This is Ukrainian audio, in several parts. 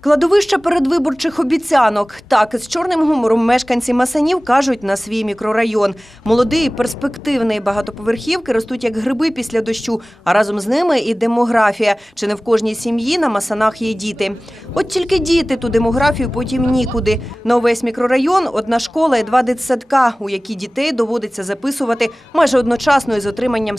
Кладовище передвиборчих обіцянок. Так, з чорним гумором мешканці Масанів кажуть на свій мікрорайон. Молоді і перспективні багатоповерхівки ростуть як гриби після дощу, а разом з ними і демографія. Чи не в кожній сім'ї на Масанах є діти? От тільки діти ту демографію потім нікуди. На увесь мікрорайон одна школа і два дитсадка, у які дітей доводиться записувати майже одночасно із отриманням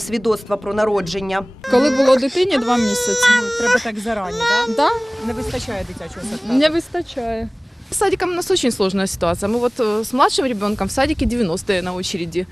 свідоцтва про народження. Коли було дитині два місяці. Треба так зарані, да? Да, Не вистачає дитячого садка. не вистачає. С садиком у нас очень сложная ситуация. Мы вот э, с младшим ребенком в садике 90-е на очереди.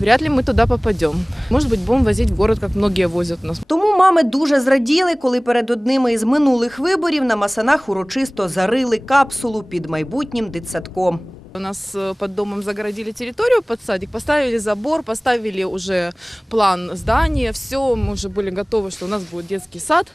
Вряд ли мы туда попадем. Может быть, будем возить в город, как многие возят нас. Тому мами дуже зраділи, коли перед одними із минулих виборів на Масанах урочисто зарили капсулу під майбутнім дитсадком. У нас э, под домом загородили территорию под садик, поставили забор, поставили уже план здания, все, мы уже были готовы, что у нас будет детский сад.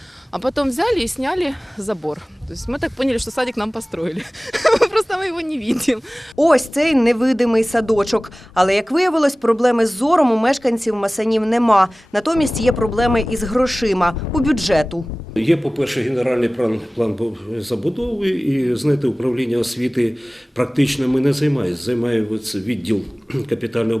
А потом взяли и сняли забор. То есть мы так поняли, что садик нам построили. Просто мы его не видим. Ось цей невидимий садочок. Але, як виявилось, проблеми з зором у мешканців Масанів нема. Натомість є проблеми із грошима у бюджету. Є, по-перше, генеральний план, план забудови, і знаєте, управління освіти практично ми не займаємося. Займається відділ капітального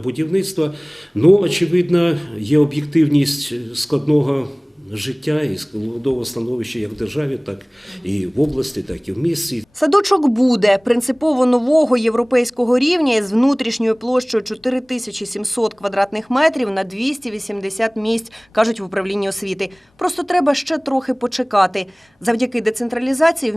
будівництва. Ну, очевидно, є об'єктивність складного життя і складового становища як в державі, так і в області, так і в місті. Садочок буде принципово нового європейського рівня із внутрішньою площею 4700 квадратних метрів на 280 місць, кажуть в управлінні освіти. Просто треба ще трохи почекати. Завдяки децентралізації в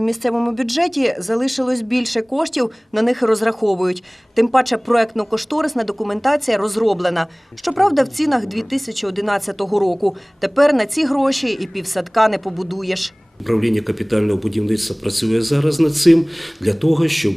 місцевому бюджеті залишилось більше коштів, на них розраховують. Тим паче проектно-кошторисна документація розроблена. Щоправда, в цінах 2011 року. Тепер на ці гроші і півсадка не побудуєш. Управління капітального будівництва працює зараз над цим для того, щоб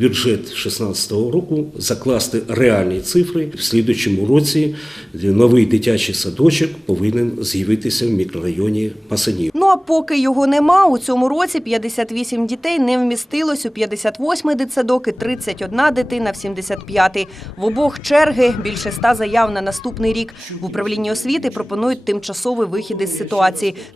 бюджет 2016 року закласти реальні цифри. В слідучому році новий дитячий садочок повинен з'явитися в мікрорайоні Масанів. Ну а поки його нема, у цьому році 58 дітей не вмістилось у 58-й дитсадок і 31 дитина в 75-й. В обох черги більше ста заяв на наступний рік. В управлінні освіти пропонують тимчасовий вихід із ситуації.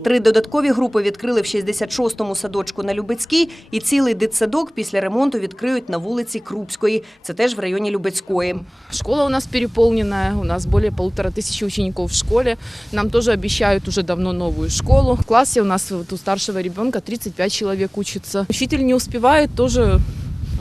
Три додаткові групи відкрили в 66-му садочку на Любецькій і цілий дитсадок після ремонту відкриють на вулиці Крупської. Це теж в районі Любецької. Школа у нас переполненная, у нас более полутора тысячи учеников в школе. Нам тоже обещают уже давно новую школу. В классе у нас у старшего ребенка 35 человек учится. Учитель не успевает, тоже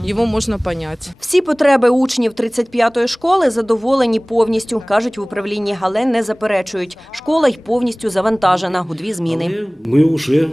его можно понять. Всі потреби учнів 35-ї школи задоволені повністю, кажуть в управлінні, але не заперечують. Школа й повністю завантажена у дві зміни. Але ми вже,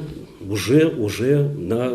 вже, вже на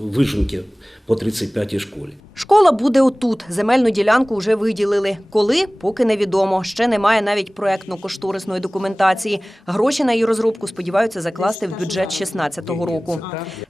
вижимки по 35-й школі. Школа буде отут. Земельну ділянку вже виділили. Коли? Поки невідомо. Ще немає навіть проектно-кошторисної документації. Гроші на її розробку сподіваються закласти в бюджет 16-го року.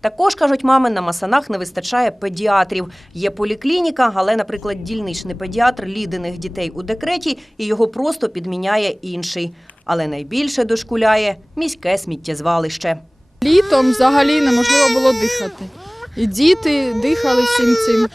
Також, кажуть мами, на Масанах не вистачає педіатрів. Є поліклініка, але, наприклад, дільничний педіатр лідених дітей у декреті і його просто підміняє інший. Але найбільше дошкуляє міське сміттєзвалище. Літом взагалі неможливо було дихати І діти дихали всім цим.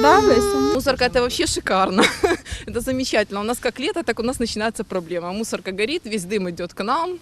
Да, Леся? Мусорка это вообще шикарно. это замечательно. У нас как лето, так у нас начинается проблема. Мусорка горит, весь дым идет к нам.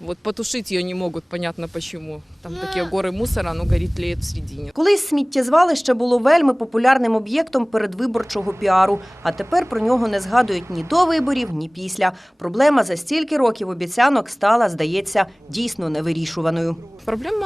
Вот потушить ее не могут, понятно почему. Там такие горы мусора, оно горит, тлеет в середине. Колись сміттєзвалище було вельми популярним об'єктом передвиборчого піару, а тепер про нього не згадують ні до виборів, ні після. Проблема за стільки років обіцянок стала, здається, дійсно невирішуваною. Проблем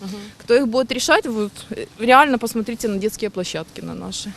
масса. Кто их будет решать, вот, э, реально посмотрите на детские площадки на наши.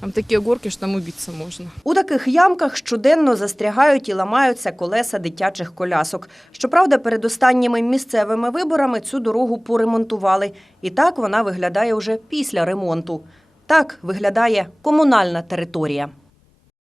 Там такие горки, что там убиться можно. У таких ямках щоденно застрягають і ламаються колеса дитячих колясок. Щоправда, перед останніми місцевими виборами цю дорогу поремонтували. І так вона виглядає уже після ремонту. Так виглядає комунальна територія.